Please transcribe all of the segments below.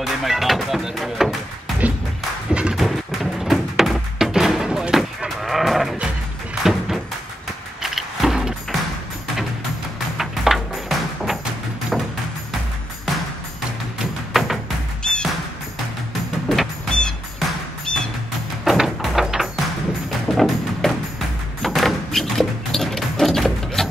Oh, they might up. That's a good idea.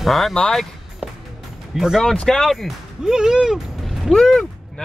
All right, Mike. We're going scouting. Woohoo!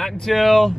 Not until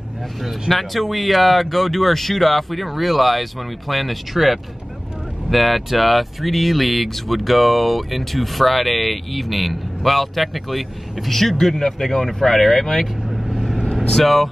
not until we uh, go do our shoot off. We didn't realize when we planned this trip that uh, 3D leagues would go into Friday evening. Well, technically, if you shoot good enough, they go into Friday, right, Mike? So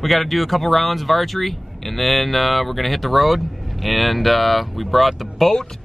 we got to do a couple rounds of archery, and then uh, we're gonna hit the road. And uh, we brought the boat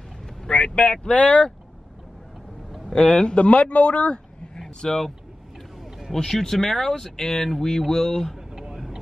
right back there, and the mud motor. So we'll shoot some arrows, and we will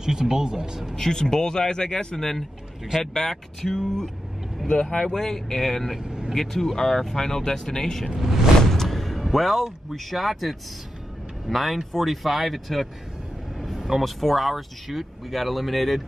Shoot some bullseyes. shoot some bullseyes, I guess, and then head back to the highway and get to our final destination. Well, we shot. It's 9:45. It took almost four hours to shoot. We got eliminated,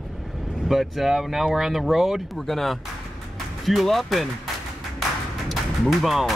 but uh, now we're on the road. We're gonna fuel up and move on.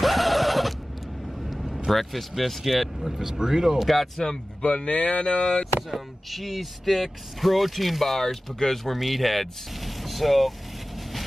Breakfast biscuit, Breakfast burrito. Got some bananas, some cheese sticks, protein bars because we're meatheads. So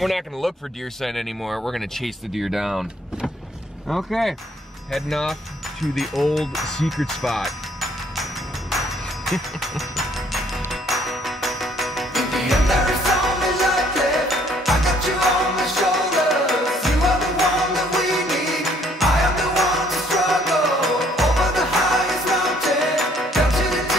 we're not gonna look for deer sign anymore. We're gonna chase the deer down. Okay, heading off to the old secret spot.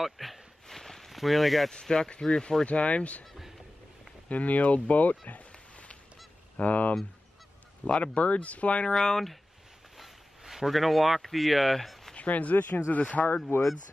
out. We only got stuck three or four times in the old boat. Um, a lot of birds flying around. We're gonna walk the uh, transitions of this hardwoods,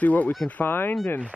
see what we can find, and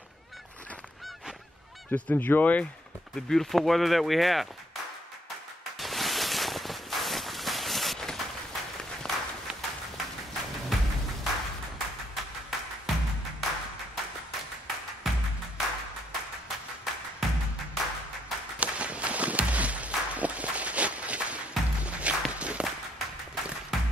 just enjoy the beautiful weather that we have.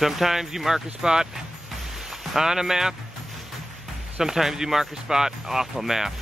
Sometimes you mark a spot on a map, sometimes you mark a spot off a map.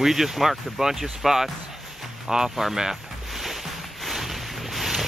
We just marked a bunch of spots off our map.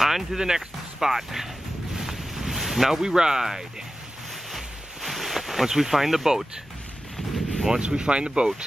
On to the next spot. Now we ride. Once we find the boat. Once we find the boat.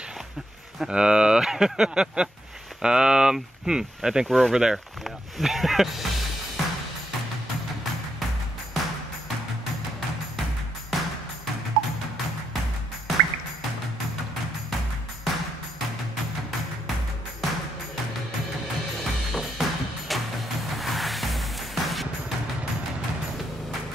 Uh, um, hmm, I think we're over there. Yeah.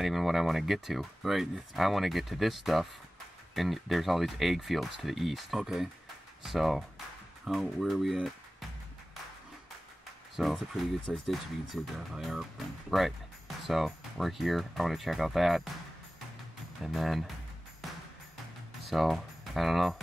not even what I want to get to. Right. I want to get to this stuff, and there's all these ag fields to the east. Okay. So, How? Where are we at? so That's a pretty good sized ditch if you can see the high up right. So we're here. I want to check out that, and then. So I don't know.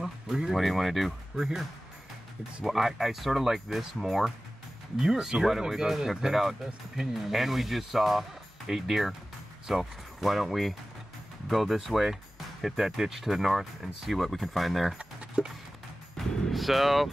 Well, we're here. What do you want to do? We're here. It's, Well, I, I sort of like this more, you're, so you're why don't we go check that out? Best opinion and we just saw eight deer. So why don't we go this way, hit that ditch to the north, and see what we can find there. So,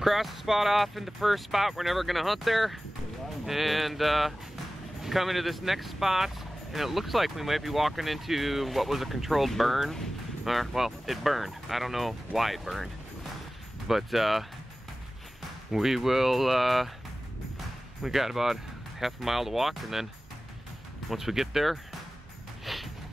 cross the spot off in the first spot. We're never gonna hunt there. And uh, come into this next spot, and it looks like we might be walking into what was a controlled burn. Or, well, it burned. I don't know why it burned. But uh, we will, uh, we got about half a mile to walk and then once we get there,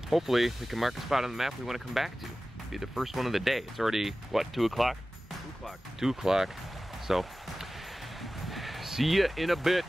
hopefully we can mark a spot on the map we want to come back to. Be the first one of the day. It's already, what, two o'clock? Two o'clock. Two o'clock. So, see ya in a bit.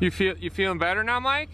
You feel you feeling better now, Mike?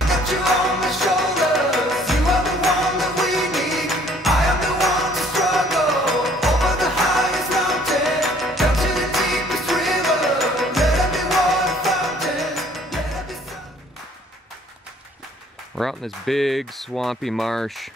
We're out in this big swampy marsh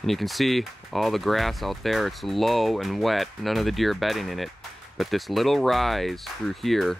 and you can see all the grass out there. It's low and wet, none of the deer bedding in it. But this little rise through here,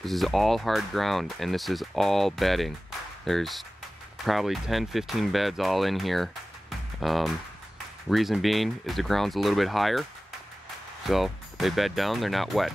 this is all hard ground and this is all bedding. There's probably 10, 15 beds all in here. Um, reason being is the ground's a little bit higher. So they bed down, they're not wet.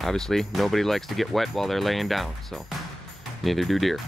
Obviously, nobody likes to get wet while they're laying down, so neither do deer.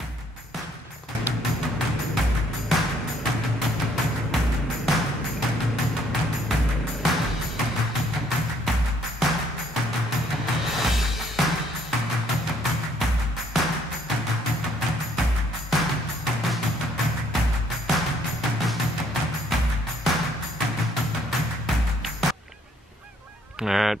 Alright,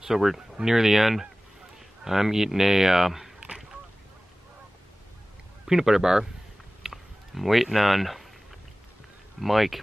so we're near the end. I'm eating a uh, peanut butter bar. I'm waiting on Mike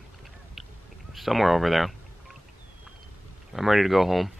somewhere over there. I'm ready to go home.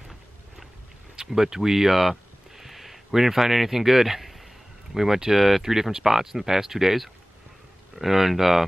But we uh, we didn't find anything good. We went to three different spots in the past two days. And uh,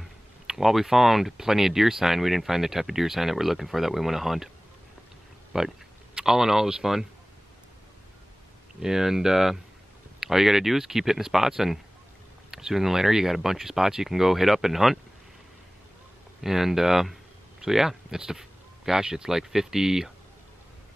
while we found plenty of deer sign, we didn't find the type of deer sign that we're looking for that we want to hunt. But all in all, it was fun. And uh, all you gotta do is keep hitting the spots, and sooner than later, you got a bunch of spots you can go hit up and hunt. And uh, so, yeah, it's the gosh, it's like 50,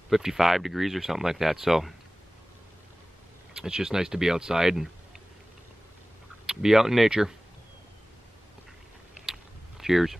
55 degrees or something like that. So it's just nice to be outside and be out in nature. Cheers.